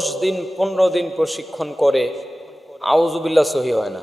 দশ দিন, পনেরো দিন প্রশিক্ষণ করে আউজুবিল্লা সহি হয় না।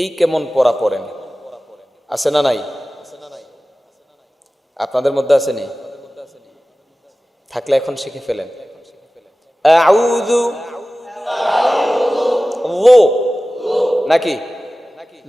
এই কেমন পড়া পড়েন? আছে না নাই? আপনাদের মধ্যে আছে নি? থাকলে এখন শিখে ফেলেন। নাকি?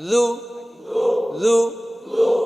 লু লু,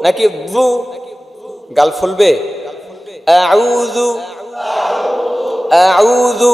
নাকি বু গাল ফুলবে? আউজু আউজু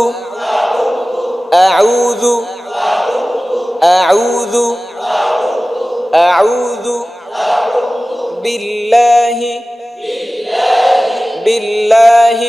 أعوذ أعوذ أعوذ بالله بالله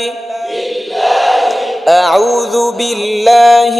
أعوذ بالله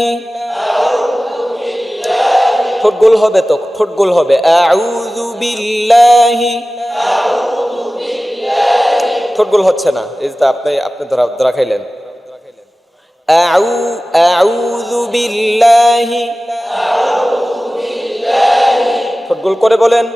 ঠোঁট গোল হবে তো ঠোঁট গোল হবে আউযু বিল্লাহি ঠোঁট গোল হচ্ছে না এই যে আপনি আপনি ধরা ধরা খাইলেন أعو أعوذ بالله ঠোঁটগুল করে বলেন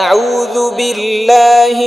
أعوذ بالله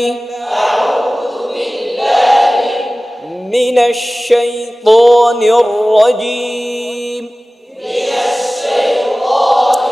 من الشيطان الرجيم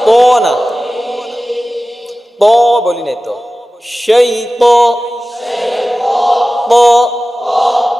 তো না তো বলি নাই তো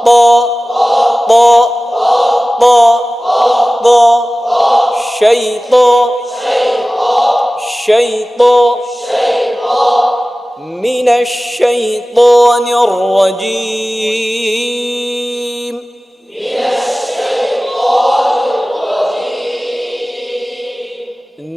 সেই তো তো ط ط ط ط شيط شيط من الشيطان الرجيم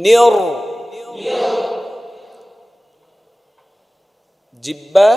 نر জিব্বা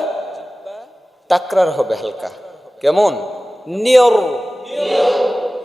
তাকরার হবে হালকা কেমন নিয়র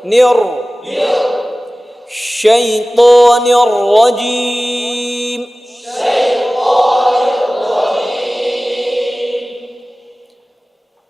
নিয়র الشيطان الرجيم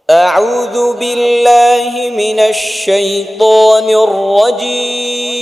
أعوذ بالله من الشيطان الرجيم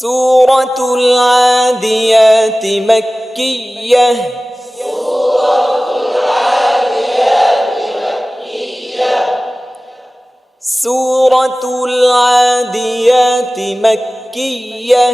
سورة العاديات مكية. سورة العاديات مكية. سورة العاديات مكية.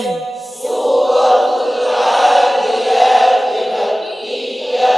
سورة العاديات مكية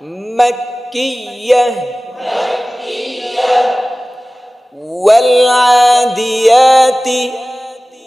مكية مكية والعاديات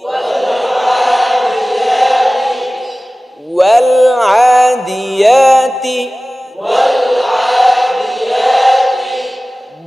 والعاديات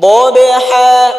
ضبحا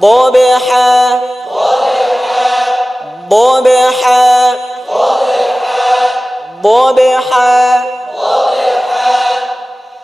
ضبحا ضبحا ضبحا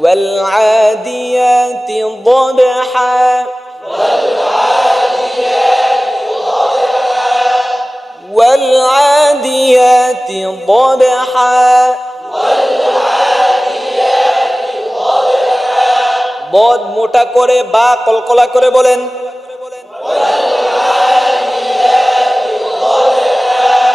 والعاديات ضبحا والعاديات ضبحا বদ মোটা করে বা কলকলা করে বলেন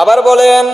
আবার বলেন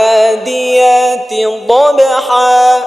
والعاديات ضبحا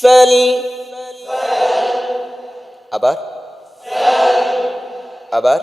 ফেল আবার আবার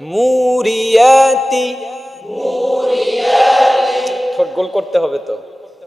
মুরিয়াতি ঠোঁট গোল করতে হবে তো।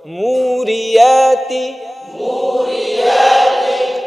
মুরিয়াতি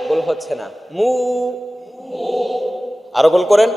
গোল হচ্ছে না। মু. আরও গোল করেন।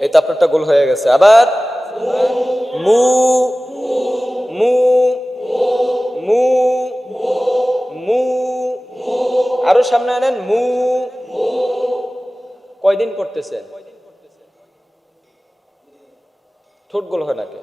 এই তো আপনারটা গোল হয়ে গেছে। আবার। মু. আরও সামনে আনেন, মু। কয়দিন করতেছেন? ঠোঁট গোল হয় নাকি?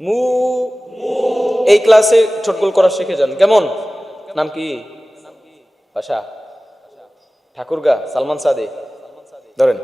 মু। এই ক্লাসে ঠোঁট করা শিখে যান। কেমন? নাম কি? ভাষা ঠাকুরগা, সালমান সাদে। ধরেন।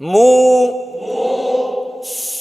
মু।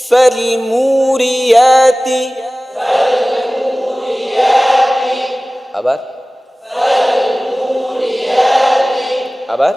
ফালমুরিয়াতি। আবার? আবার?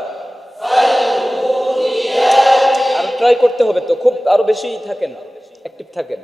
আর ট্রাই করতে হবে তো, খুব আরও বেশি থাকেন অ্যাক্টিভ থাকেন।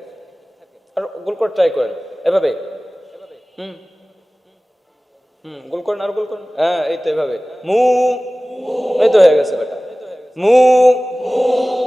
আর গোল করে ট্রাই করেন, এভাবে। হুম। হুম, গোল করেন, আর গোল করেন। হ্যাঁ এই তো এভাবে। মু। এই তো হয়ে গেছে বেটা মু।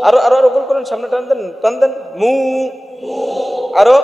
আরও আরও আরও গোল করেন, সামনে টান দেন টান দেন। মু। আরও।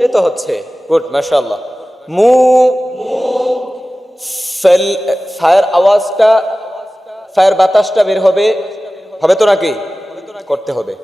এই তো হচ্ছে। গুড, মাশাআল্লাহ। মু। ফেল, ফায়ার আওয়াজটা, ফায়ার বাতাসটা বের হবে। হবে তো নাকি? করতে হবে।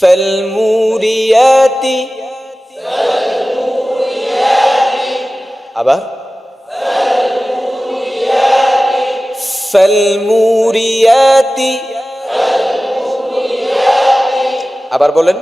ফেলমুরিয়াতি আবার? ফেলমুরিয়াতি আবার বলেন।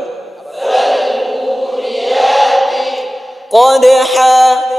কদহা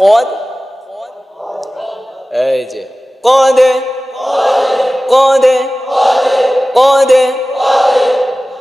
কদ এই যে কদে কদে কদে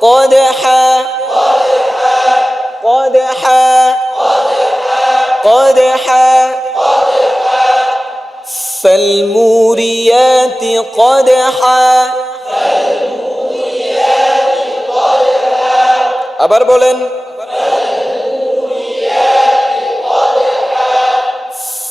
কদহা কদহা কদহা فالموريات قدحا আবার বলেন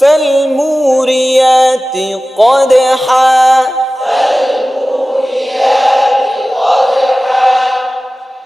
فالموريات قدحا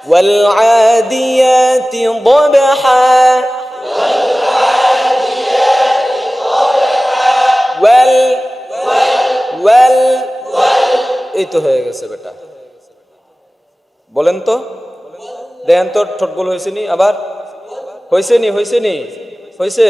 والعاديات ضبحا ওয়েল ওয়েল এই তো হয়ে গেছে বেটা বলেন তো দেন তো ঠোঁটগুলো হয়েছে নি আবার হয়েছে নি হয়েছে নি হয়েছে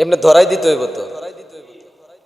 এমনি ধরাই দিতে হইব তো?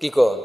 কি কন?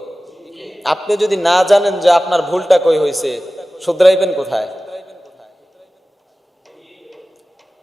আপনি যদি না জানেন যে আপনার ভুলটা কই হয়েছে শুধরাইবেন কোথায়?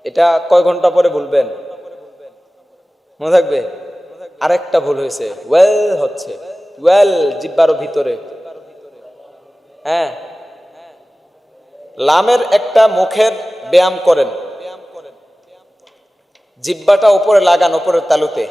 এটা কয় ঘণ্টা পরে বলবেন? মনে থাকবে? আরেকটা ভুল হয়েছে ওয়েল হচ্ছে। ওয়েল, জিব্বারও ভিতরে। হ্যাঁ। লামের একটা মুখের ব্যায়াম করেন। জিব্বাটা উপরে লাগান, উপরের তালুতে।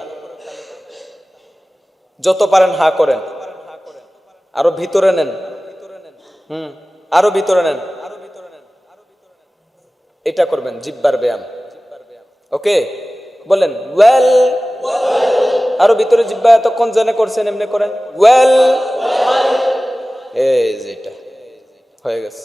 যত পারেন হা করেন। আরও ভিতরে নেন। হুম, আরও ভিতরে নেন। এটা করবেন, জিব্বার ব্যায়াম। ওকে? বলেন, ওয়েল। আরও ভিতরে জিব্বা এতক্ষণ জেনে করছেন, এমনি করেন। ওয়েল। এই যে এটা, হয়ে গেছে।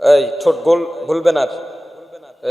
এই, ঠোঁট গোল ভুলবেন আর।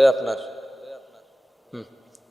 আপনার।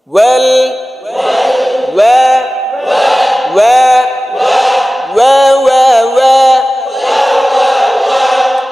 ওয়েল। ওয়ে ওয়ে ওয়ে ওয়ে ওয়ে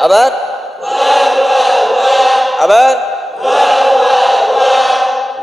আবার আবার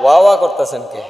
ওয়া ওয়া করতেছেন কে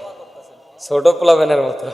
ছোট প্লাবেনের মতো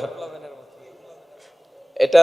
এটা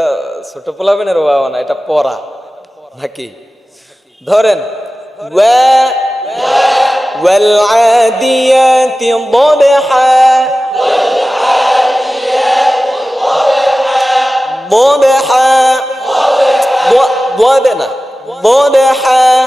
ছোট প্লাবেনের ওয়া না এটা পড়া নাকি ধরেন ওয়া والعاديات ضبحا ضبحا. ضبنا ضبحا.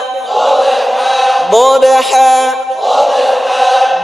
ضبحا.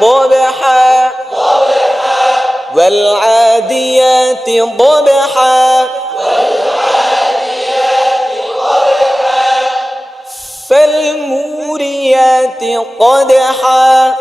ضبحا. والعاديات ضبحا. فالموريات قدحا.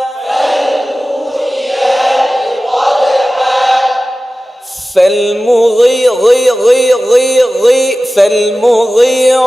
فالمغي غي غي غي غي فالمغيرات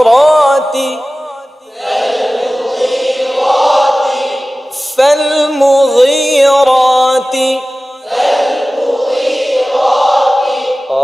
فالمغيرات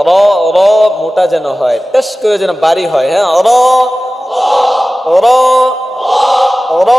র র মোটা যেন হয় টেস করে যেন বাড়ি হয় হ্যাঁ র র র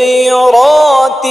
فالمغيرات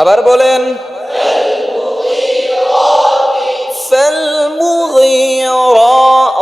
আবার বলেন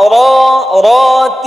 فالمغيرات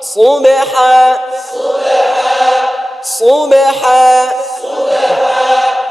صبحا صبحا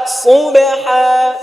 صبحا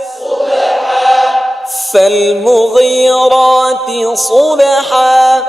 فالمغيرات صبحا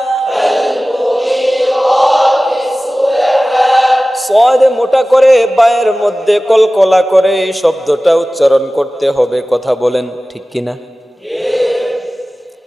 সয়দে মোটা করে বায়ের মধ্যে কলকলা করে এই শব্দটা উচ্চারণ করতে হবে কথা বলেন ঠিক কিনা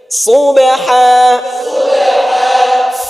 صبحا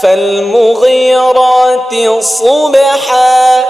فالمغيرات صبحا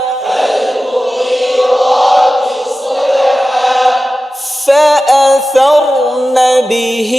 فأثرن به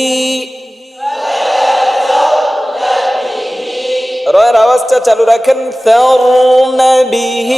রয়ের আওয়াজটা চালু রাখেন ثرن به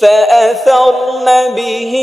فأثرن به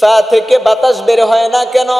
ফা থেকে বাতাস বের হয় না কেন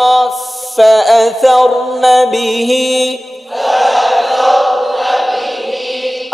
فأثرن به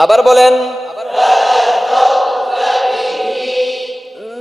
আবার বলেন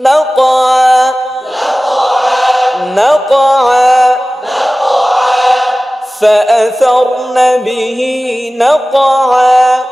نقع نقع فأثرن به نقعا.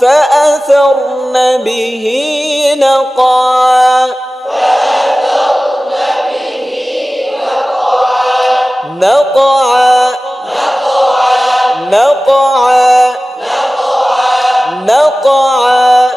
فأثرن به نقعا. نقعا. نقعا. نقعا.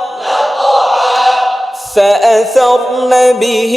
فأثرن به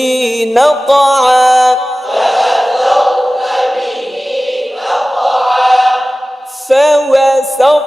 نقعا.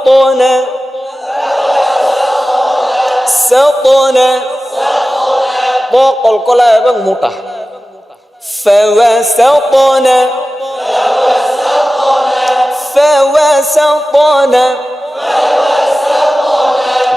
فوسطن سطن কলকলা এবং মোটা فوسطن فوسطن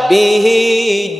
به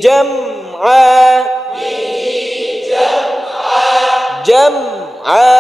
جمعا جمعا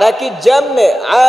নাকি জমে আ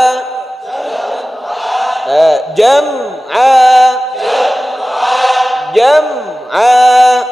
جمعا. جمعا.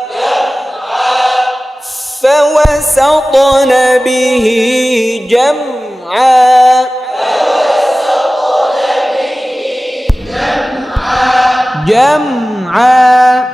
فوسطن به جمعا. جمعا.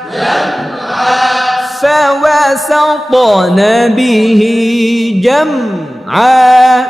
فوسطن به جمعا. فوسطن به جمعا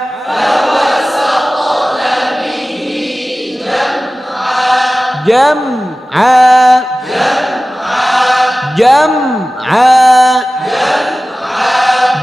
جمعا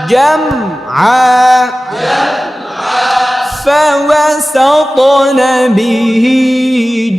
جمعا فوسطن به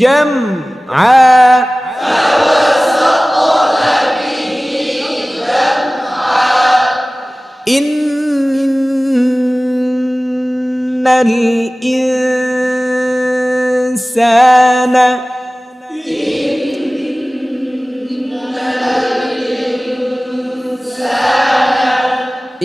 جمعا إن الإنسان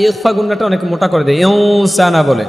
ইফা গুন্নাটা অনেক মোটা করে দেয়। ইউসানা বলে।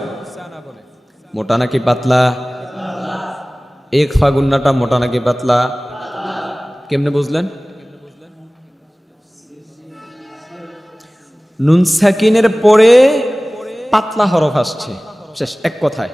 মোটা নাকি পাতলা? ইকফা গুন্নাটা মোটা নাকি পাতলা? কেমনে বুঝলেন? নুন সাকিনের পরে পাতলা হরফ আসছে। শেষ, এক কথায়।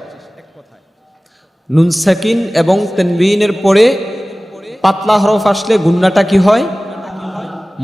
নুন সাকিন এবং তেনবিনের পরে পাতলা হরফ আসলে গুন্নাটা কি হয়?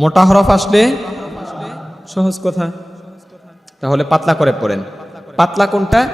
মোটা হরফ আসলে? সহজ কথা। তাহলে পাতলা করে পড়েন। পাতলা কোনটা?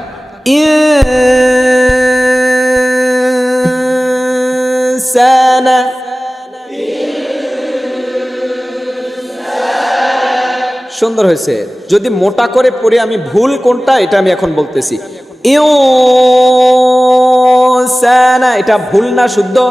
সুন্দর হয়েছে। যদি মোটা করে পড়ে আমি ভুল কোনটা, এটা আমি এখন বলতেছি। ইনসানা, এটা ভুল না শুদ্ধ?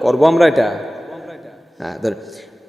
করব আমরা এটা? হ্যাঁ ধর।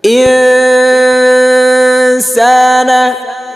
ইনসানা।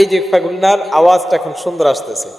এই যে ফাগুন্নার আওয়াজটা এখন সুন্দর আসতেছে।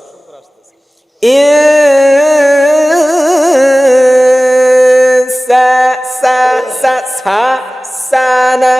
সা সা সানা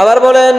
আবার বলেন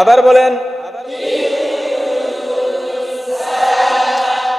আবার বলেন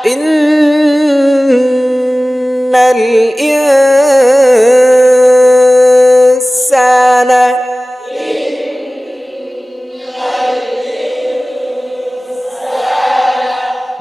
إن الإنسان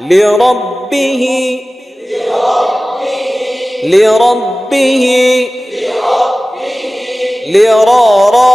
لربه لربه لرا را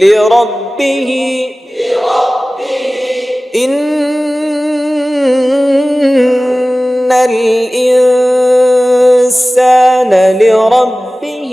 لربه. إن الإنسان لربه.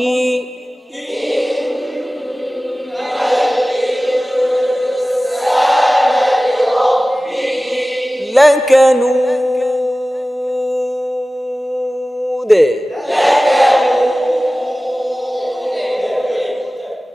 لكنود.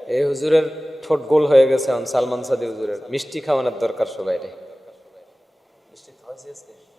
إيه حضور ঠোঁট গোল হয়ে গেছে এখন সালমান সাদি হুজুরের। মিষ্টি খাওয়ানোর দরকার সবাই রে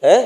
হ্যাঁ?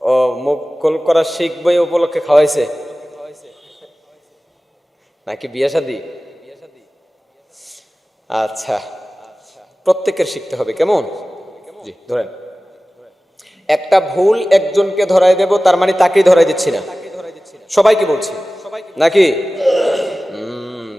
ও, মুখ গোল করা শিখব উপলক্ষে খাওয়াইছে? নাকি বিয়ে শাদি? আচ্ছা। প্রত্যেকের শিখতে হবে, কেমন? জি, ধরেন। একটা ভুল একজনকে ধরাই দেব, তার মানে তাকেই ধরাই দিচ্ছি না। সবাইকে বলছি। নাকি?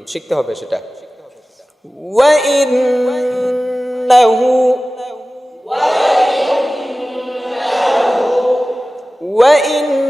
শিখতে হবে সেটা। وإنه وإنه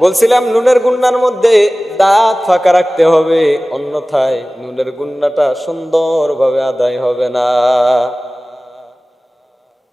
বলছিলাম নুনের গুন্নার মধ্যে দাঁত ফাঁকা রাখতে হবে অন্যথায় নুনের গুন্নাটা সুন্দরভাবে আদায় হবে না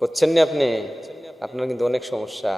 বুঝছেন নি আপনি আপনার কিন্তু অনেক সমস্যা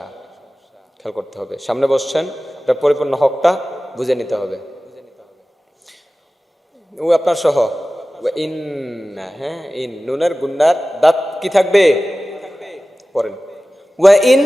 খেয়াল করতে হবে। সামনে বসছেন এটা পরিপূর্ণ হকটা বুঝে নিতে হবে। ও আপনার সহ। ইন হ্যাঁ ইন, নুনের গুন্ডার দাঁত কি থাকবে? পরেন ইন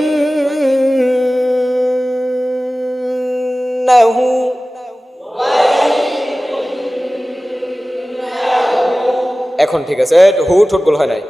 এখন ঠিক আছে হু ঠোঁটগুলো হয় নাই।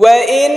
ওয়া ইন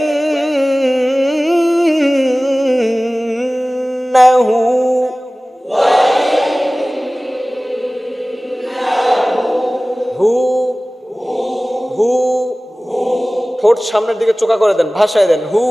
ঠোঁট সামনের দিকে চোখা করে দেন ভাষায় দেন হু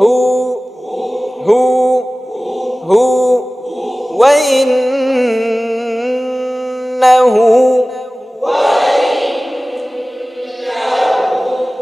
হু হু হু وإنه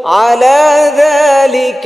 على ذلك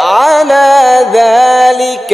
على ذلك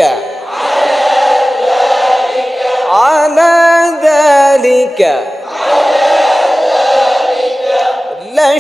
على ذلك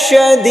لشديد.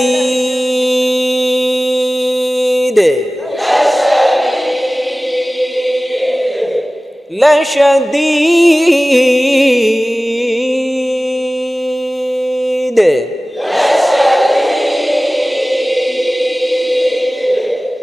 لشديد.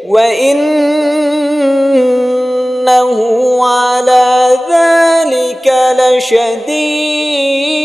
وإنه على ذلك لشديد.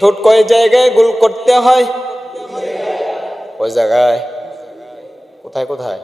ঠোঁট কয় জায়গায় গোল করতে হয়? ওই জায়গায়? কোথায় কোথায়?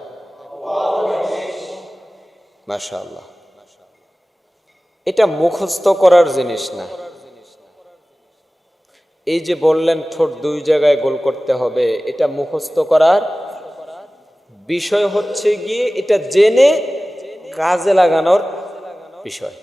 মাশাআল্লাহ। এটা মুখস্থ করার জিনিস না। এই যে বললেন ঠোঁট দুই জায়গায় গোল করতে হবে, এটা মুখস্থ করার বিষয় হচ্ছে গিয়ে এটা জেনে কাজে লাগানোর বিষয়।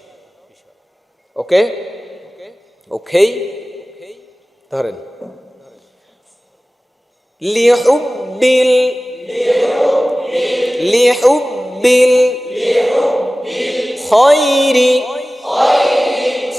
ওকে? ওকেই ধরেন লিহুব্বিল লিহুব্বিল খৈরি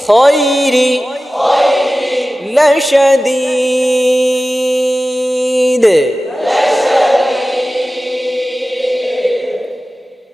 খৈরি لشديد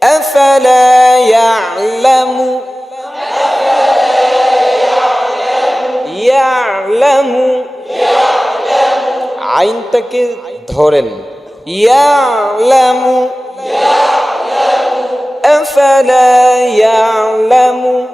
أفلا يعلم يعلم আইনটাকে ধরেন يعلم أفلا يعلم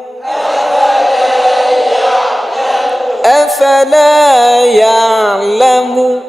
أفلا يعلم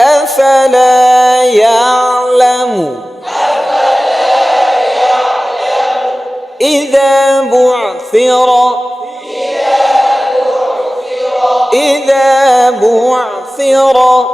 أفلا يعلم إذا بعثر إذا بعثر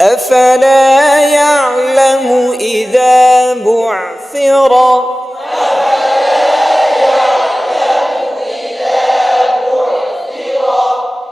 أفلا يعلم إذا بعثر؟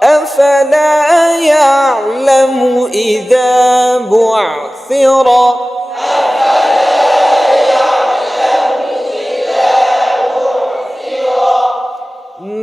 أفلا يعلم إذا بعثر؟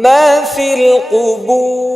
ما في القبور.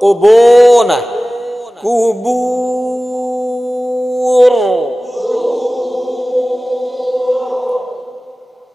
قبونة قبور.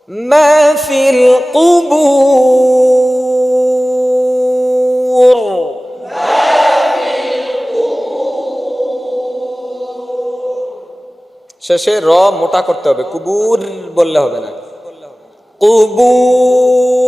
ما في القبور. শেষে র মোটা করতে হবে কুবুর বললে হবে না কুবুর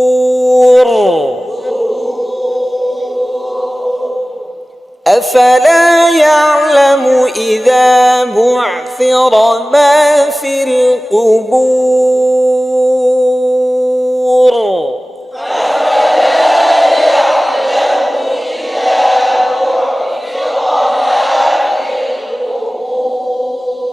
أفلا يعلم إذا بعثر ما في القبور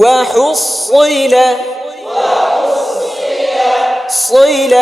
وحصل صل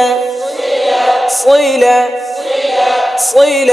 صل صل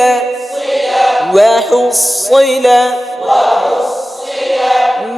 وحصل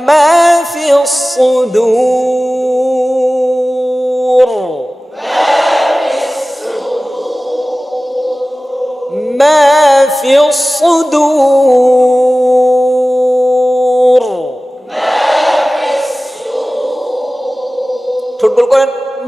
ما في الصدور ما في الصدور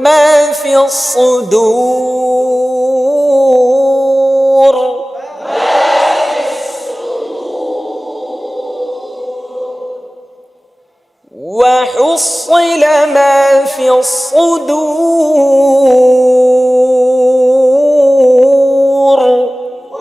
ما في الصدور. وحصل ما في الصدور.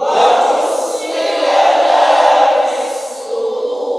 وحصل ما في الصدور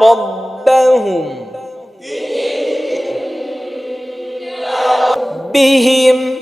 ربهم بهم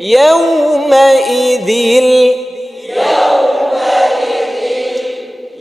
يومئذ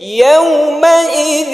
يومئذ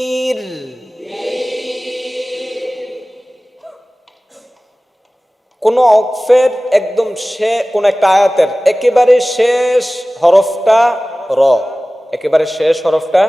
কোন অক্ষের একদম সে, কোন একটা আয়াতের, একেবারে শেষ হরফটা র। একেবারে শেষ হরফটা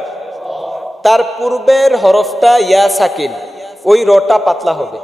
তার পূর্বের হরফটা ইয়া সাকিন। ওই রটা পাতলা হবে।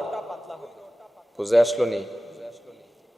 বুঝে আসলো নি?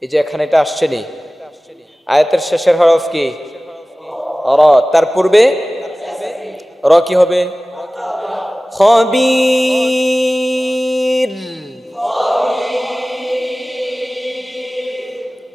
এই যে এখানে এটা আসছে নি? আয়াতের শেষের হরফ কি? র। তার পূর্বে র কি হবে? খবির।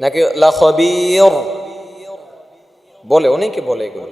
নাকি লা খবির? বলে, অনেকে বলে এগুলো।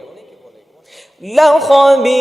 লা খবির।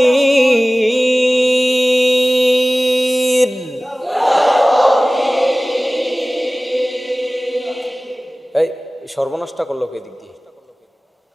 এই, সর্বনাশটা করল কে দিক দিয়ে?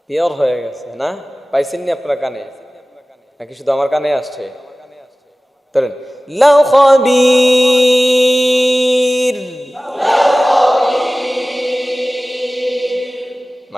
পিওর হয়ে গেছে, না? পাইছেননি আপনার কানে? নাকি শুধু আমার কানে আসছে? ধরেন লাউ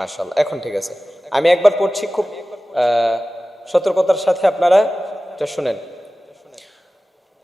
খবির মাশাআল্লাহ এখন ঠিক আছে আমি একবার পড়ছি খুব আহ, সতর্কতার সাথে আপনারা এটা শুনেন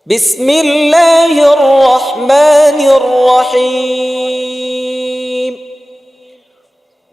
বিসমিল্লাহির রহমানির রহিম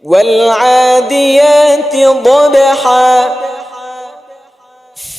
والعاديات ضبحا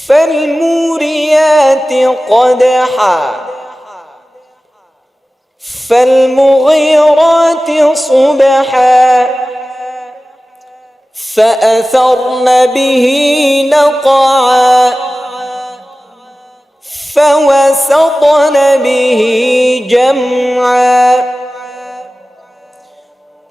فالموريات قدحا فالمغيرات صبحا فأثرن به نقعا فوسطن به جمعا.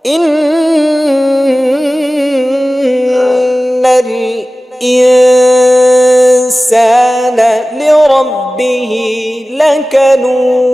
إن الإنسان لربه لكنود.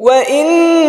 وإنه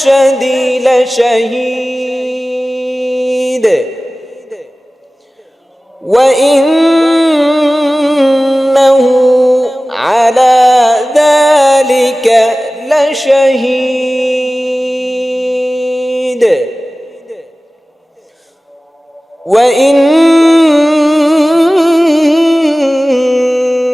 لشديد لشهيد وإنه على ذلك لشهيد.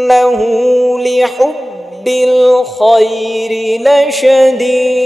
وإنه لحب الخير لشديد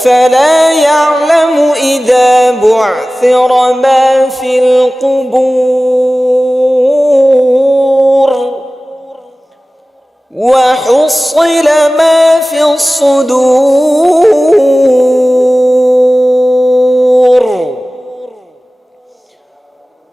أفلا يعلم إذا بعثر ما في القبور وحصل ما في الصدور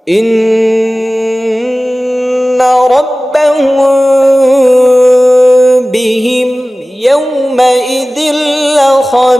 إن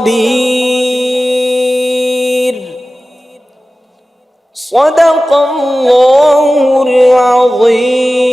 لخبير صدق الله العظيم.